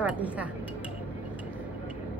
สวัสดีค่ะ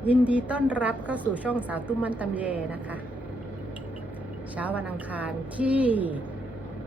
ยินดีต้อนรับเข้าสู่ช่องสาวตุ้มมันตำแยนะคะ เช้าวันอังคารที่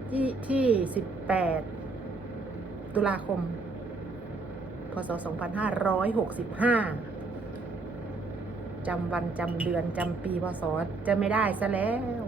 ที่ที่ 18 ตุลาคม พศ 2565 จำวันจำเดือนจำปีพศจะไม่ได้ซะแล้ว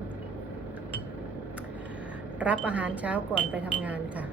รับอาหารเช้าก่อนไปทำงานค่ะ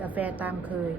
กาแฟตามเคย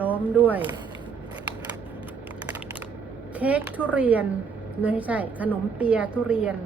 พร้อมด้วย เค้กทุเรียนไม่ใช่ ขนมเปียทุเรียน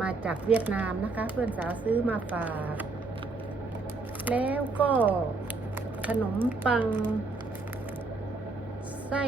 มาจากเวียดนามนะคะ เพื่อนสาวซื้อมาฝาก แล้วก็ขนมปัง ไส้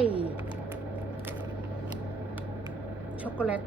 ช็อกโกแลต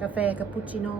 กาแฟคาปูชิโน่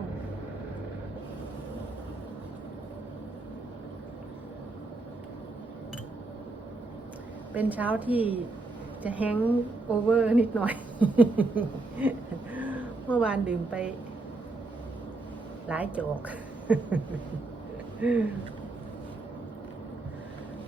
เป็นเช้าที่จะแฮงโอเวอร์นิดหน่อย เมื่อวานดื่มไป หลายจอก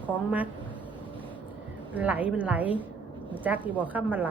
ของมักไหลมันไหลมันจักอีบอกข้ามมาไหล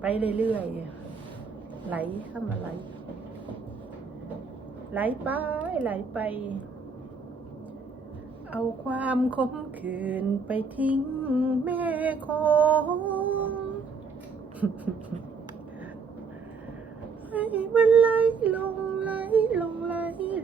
ไปเรื่อยๆไหลข้ามมาไหล ไหลไปไหลไป เอาความขมขื่นไปทิ้งแม่คงให้มันไหลลงไหลลงไหล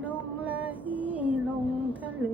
ลงไหลลงทะเล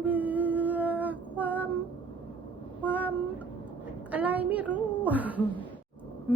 เบื่อความความอะไรไม่รู้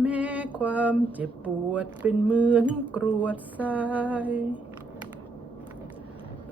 แม้ความเจ็บปวดเป็นเหมือนกรวดทราย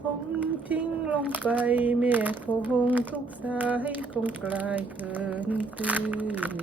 ผมทิ้งลงไปแม่คงทุกสายคงกลายเกินคืน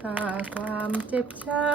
ถ้าความเจ็บช้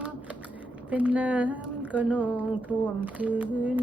ำเป็นน้ำก็นองท่วมพื้น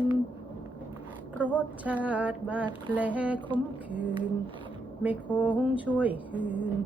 รสชาติบาดแผลขมคืน ไม่คงช่วยคืน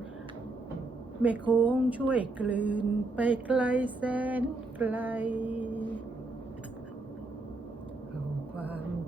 ไม่คงช่วยกลืนไปไกลแสนไกล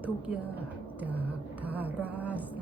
ทุกข์ยากจากทาราใส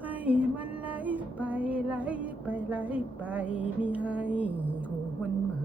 ให้มันไหลไปไหลไปไหลไปไมิให้หวนมา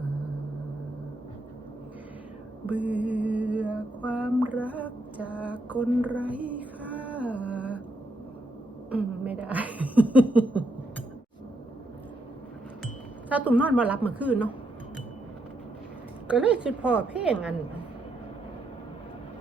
เบื่อความรักจากคนไร้ค่า อืม ไม่ได้ ถ้าตุ่มนอนมารับเมื่อคืนเนาะก็เลยคือพอเพลงอัน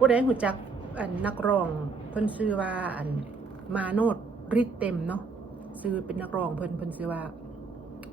ผู้ใดหูจักอันนักร้องเพิ่นชื่อว่าอันมาโนดริดเต็มเนาะซื้อเป็นนักร้องเพิ่นเพิ่นชื่อว่า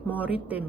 มอริดเต็ม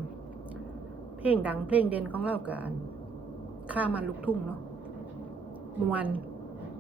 เพลงดังเพลงเด่นของเรากับอันข้ามันลูกทุ่งเนาะมวน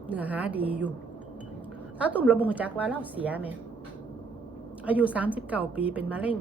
เนื้อหาดีอยู่ถ้าตุ่มระบงจักว่าเล่าเสียไหมอายุสามสิบเก้าปีเป็นมะเร็ง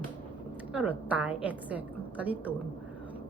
แล้วเราตายแอกแซกกะลิตูน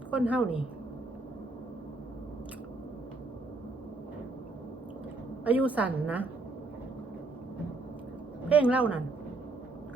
คนเท่านี่ อายุสั่นนะ เพลงเล่านั่น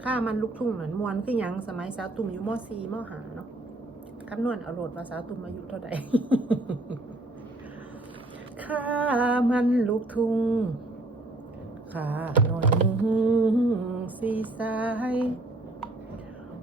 ข้ามันลูกทุ่งนั่นมวนคือยังสมัยสาวตุ่มอยู่มสีมอหาเนาะคำนวณเอาโหลดว่าสาวตุ่มอายุเท่าไหร่ข้ามันลูกทุ่งข้าหน่อยสีสาย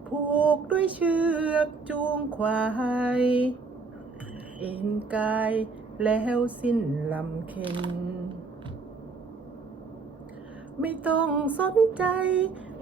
ผูกด้วยเชือกจูงควายเอ็นกายแล้วสิ้นลำเค็น ไม่ต้องสนใจ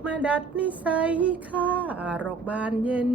มาดัดนิสัยข้ารอกบานเย็น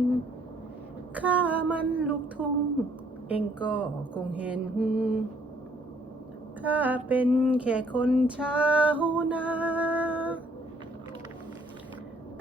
ข้ามันลูกทุ่ง เองก็คงเห็น ข้าเป็นแค่คนชาวนา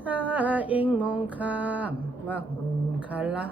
ถ้าเองมองข้ามว่าหุ่นคาลา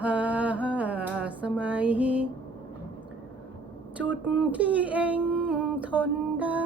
สมัย จุดที่เองทนได้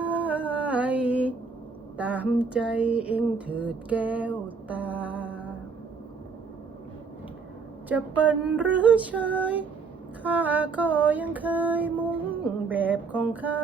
ตามใจเองเถิดแก้วตา จะเป็นหรือเชยข้าก็ยังเคยมุ่งแบบของข้า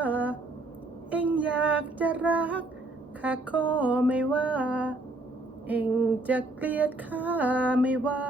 เองอยากจะรักข้าก็ไม่ว่า เองจะเกลียดข้าไม่ว่า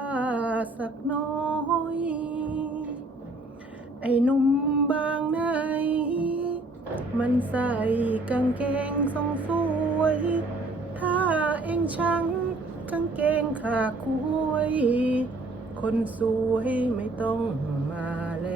สักน้อย ไอ้นุ่มบางไหน มันใส่กางเกงทรงสวย ถ้าเองชังกางเกงขาคุย คนสวยไม่ต้องมาแล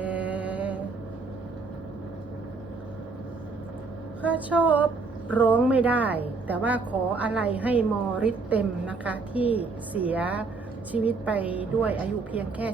ข้าชอบร้องไม่ได้ แต่ว่าขออะไรให้มอริสเต็มนะคะ ที่เสียชีวิตไปด้วยอายุเพียงแค่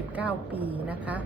39 ปีนะคะ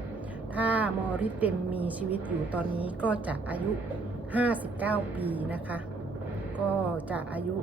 ถ้ามอริเต็มมีชีวิตอยู่ตอนนี้ก็จะอายุ 59 ปีนะคะ ก็จะอายุ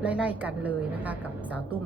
ไล่ๆกันเลยนะคะกับสาวตุ้ม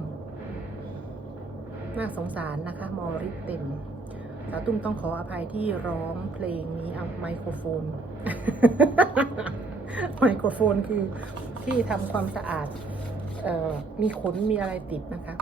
น่าสงสารนะคะ มอริเต็ม สาวตุ้มต้องขออภัยที่ร้องเพลงนี้เอาไมโครโฟน ไมโครโฟนคือที่ทำความสะอาดออมีขนมีอะไรติดนะคะ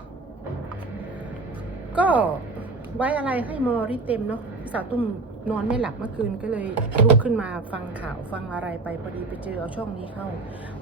ก็ ไว้อะไรให้มอริเต็มเนาะพี่สาวตุ้มนอนไม่หลับเมื่อคืนก็เลยลุกขึ้นมาฟังข่าวฟังอะไรไปพอดีไปเจอเอาช่องนี้เข้า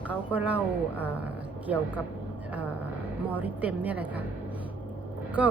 เขาก็เล่าเกี่ยวกับอมอริเต็มเนี่ยแหละค่ะ ก็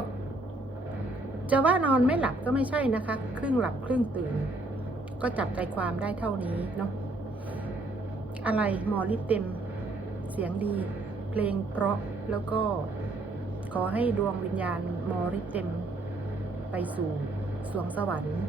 จะว่านอนไม่หลับก็ไม่ใช่นะคะ ครึ่งหลับครึ่งตื่น ก็จับใจความได้เท่านี้เนาะอะไรมอริเต็ม เสียงดี เพลงเพราะแล้วก็ขอให้ดวงวิญญาณมอริเต็ม ไปสู่สวงสวรรค์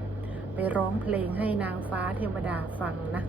ไปร้องเพลงให้นางฟ้าเทวดาฟังนะ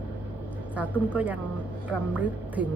สาวตุ้มก็ยังรำลึกถึง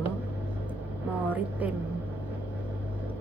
มอริเต็ม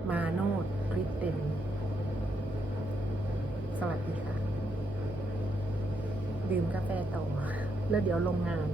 มาโนดริเต็ม สวัสดีค่ะ ดื่มกาแฟต่อ แล้วเดี๋ยวลงงาน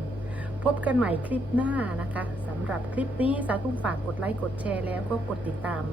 พบกันใหม่คลิปหน้านะคะสำหรับคลิปนี้สาวตุ้มฝากกดไลค์กดแชร์แล้วก็กดติดตาม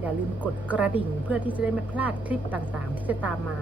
อย่าลืมกดกระดิ่งเพื่อที่จะได้ไม่พลาดคลิปต่างๆ ที่จะตามมา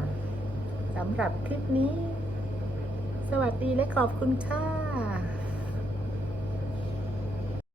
สำหรับคลิปนี้ สวัสดีและขอบคุณค่ะ